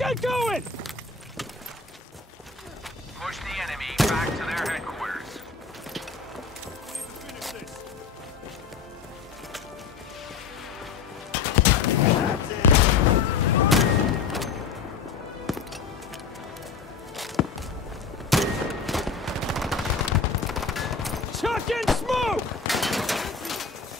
Get going! Push the enemy back to their headquarters.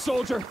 soldier.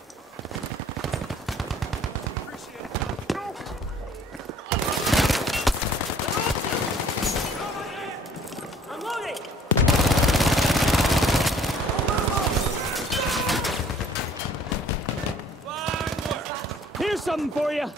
Here's something for you.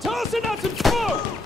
Toss it out some food!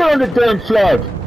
Get on the damn flag!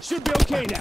Should be okay now.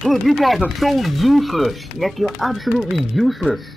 Dude, you guys are so useless. Like, you're absolutely useless.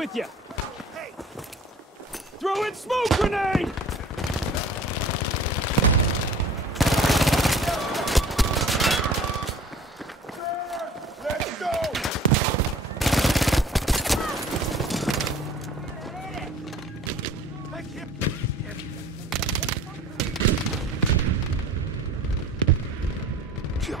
Here's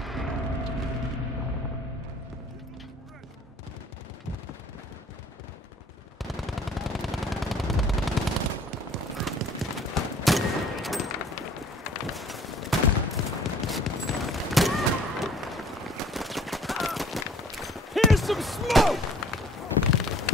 some smoke!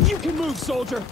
You can move, soldier!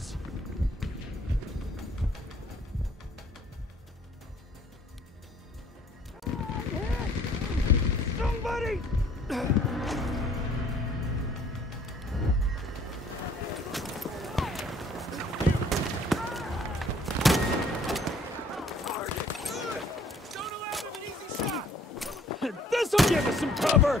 cover!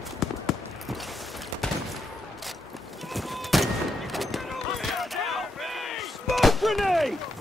Smoke grenade!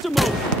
testimony.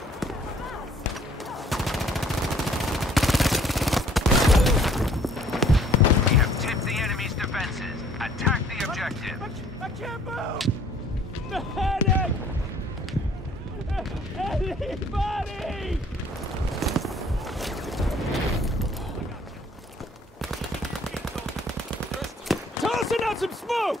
Some smoke!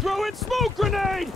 Throw in smoke grenade!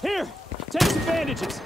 Here, take some bandages.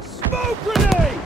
Smoke grenade!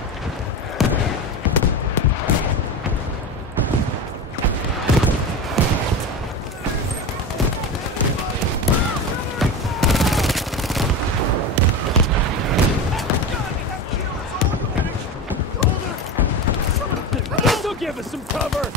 This'll give us some cover!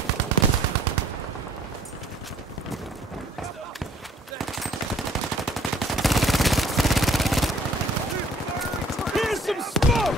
Here's some smoke!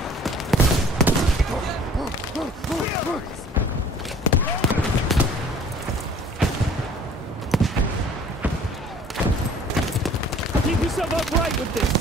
Yourself upright with this!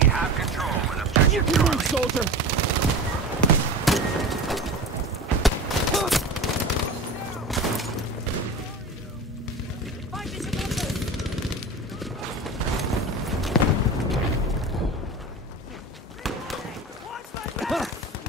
We have control You objective can move, soldier!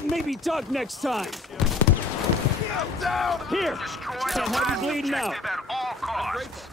Maybe duck next time. Here, The have you bleeding out. at all costs.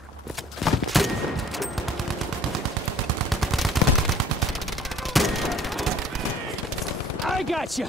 I got you.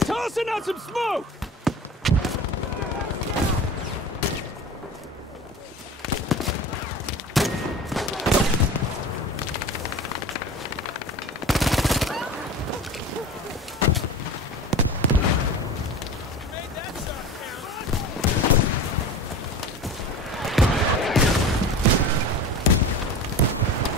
Tossing out some smoke.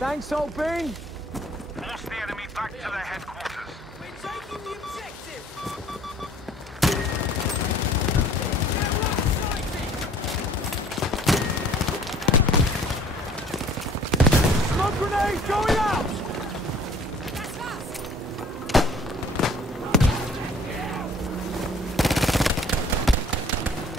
Thanks, old bean. Force the enemy back to their headquarters.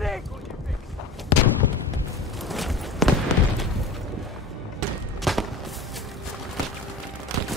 Medic!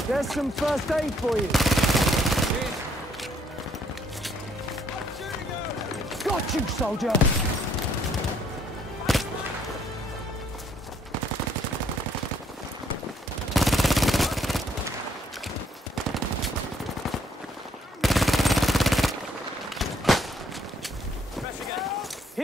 There's some first aid for you. Got you, soldier!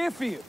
Here for you.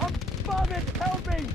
I'm bombing! Help me!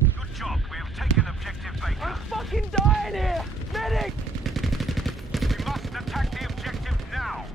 Good job. We have taken objective I'm Baker. fucking dying here! Medic! We must attack the objective now.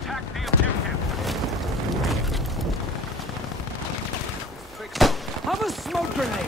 Attack the objective. Have a smoke grenade!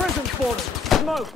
Prison for them! Smoke!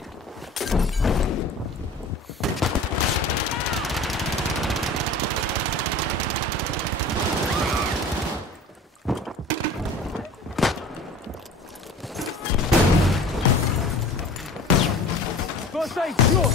Aid, sure!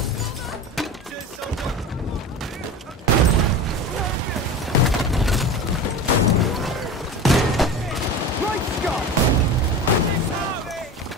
Great Scott!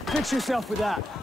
Fix yourself with that.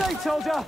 safe, soldier!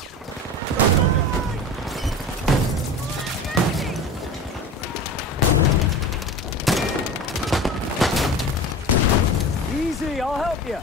Easy, I'll help you.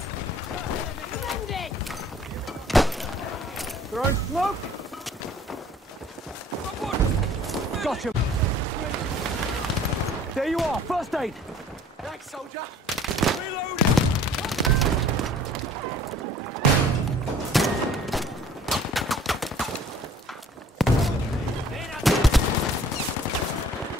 Throwing smoke! Got you. There you are, first aid! Thanks, soldier! Reloading!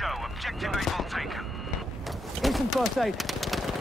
show. Objective Able taken. Instant first aid.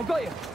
I've got you.